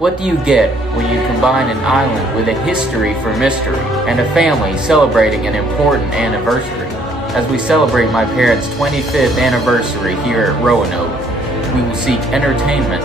What do you get when you combine an island with a history for mystery and a family celebrating an important anniversary? As we celebrate my parents' 25th anniversary here at Roanoke, we will seek entertainment,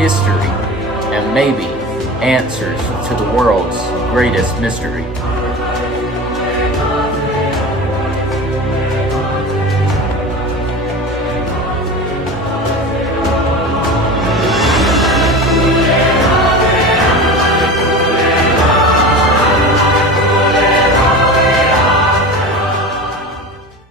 history, and maybe answers to the world's greatest mystery.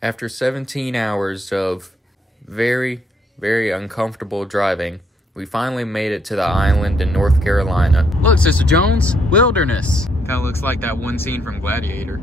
After 17 hours of very, very uncomfortable driving, we finally made it to the island in North Carolina. Look, Sister Jones, wilderness. Kind of looks like that one scene from Gladiator.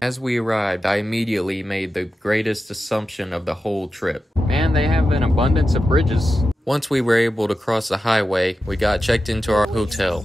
As we arrived, I immediately made the greatest assumption of the whole trip. Man, they have an abundance of bridges. Once we were able to cross the highway, we got checked into our hotel.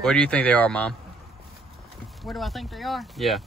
What do you think they are, Mom? Where do I think they are? Yeah.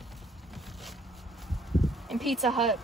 in Pizza Hut.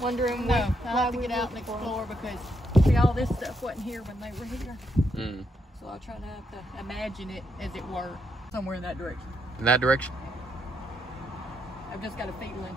Wondering No, what, I why have to get out and look for 'em. explore because see all this stuff wasn't here when they were here. Mm. So I try to have to imagine it as it were somewhere in that direction. In that direction? I've just got a feeling.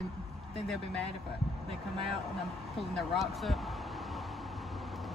I think they'll be mad if I, they come out and I'm pulling their rocks up,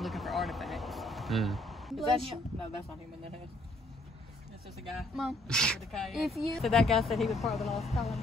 looking for artifacts. Mm. Is that him? No, that's not him in that house. That's just a guy Mom, with a kayak. if you so that guy said he was part of the lost colony.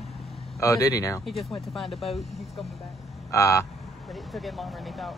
Oh, did he now? He just went to find a boat. He's coming back, Ah. but it took him longer than he thought.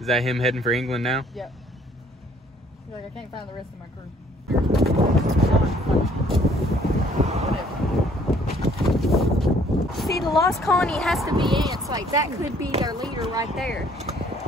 is that him heading for England now? Yep. He's like, I can't find the rest of my crew. See the lost colony has to be ants. Like that could be their leader right there,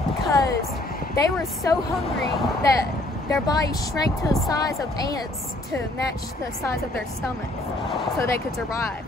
because they were so hungry that their bodies shrank to the size of ants to match the size of their stomachs, so they could survive.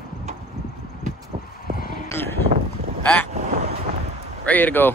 Ah. Ready to go.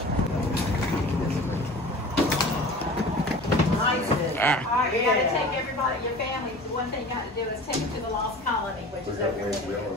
Alright, you gotta take everybody, your family, one thing you gotta do is take them to the lost colony, which is over there.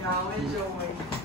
Y'all enjoy.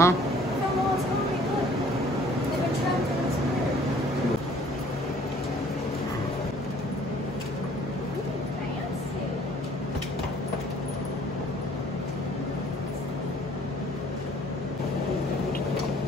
Huh?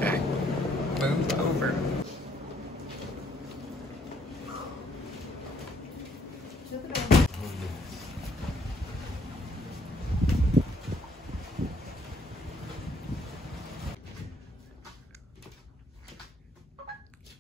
Okay. Move over.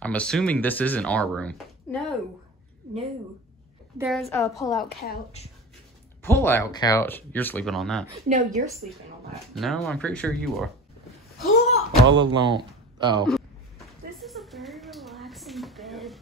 I'm assuming this isn't our room. No, no. There's a pull-out couch. Pull out couch. You're sleeping on that. No, you're sleeping on that. No, I'm pretty sure you are. All alone. Oh. This is a very relaxing bed.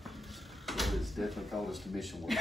It's definitely called us to mission work.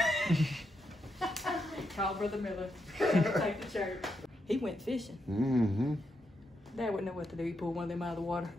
Call Brother Miller. take the church. He went fishing. Mm-hmm. Dad wouldn't know what to do. He pulled one of them out of the water.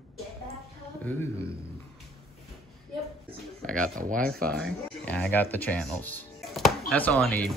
Ooh. Yep. I got the Wi-Fi. And I got the channels. That's all I need.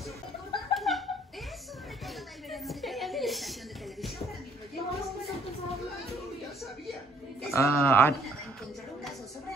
Uh, I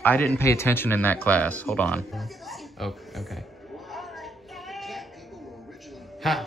I didn't pay attention in that class. Hold on. Oh, okay. Ha!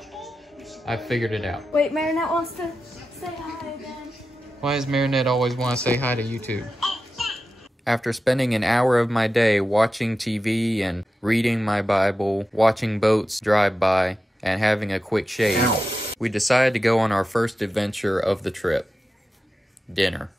I figured it out. Wait, Marinette wants to say hi again. Why does Marinette always want to say hi to YouTube? After spending an hour of my day watching TV and reading my Bible, watching boats drive by, and having a quick shave, we decided to go on our first adventure of the trip dinner.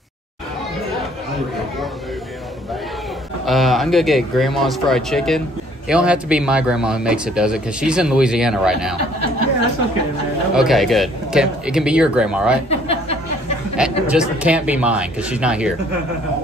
Uh, I'm gonna get grandma's fried chicken. It don't have to be my grandma who makes it, does it? Because she's in Louisiana right now. Yeah, that's okay, man. No Okay, good. Can, it can be your grandma, right? Just can't be mine because she's not here.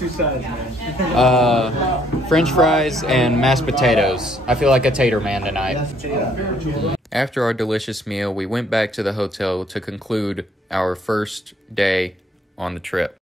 worries. Two sides, man. Uh, French fries and mashed potatoes. I feel like a tater man tonight. After our delicious meal, we went back to the hotel to conclude our first day on the trip.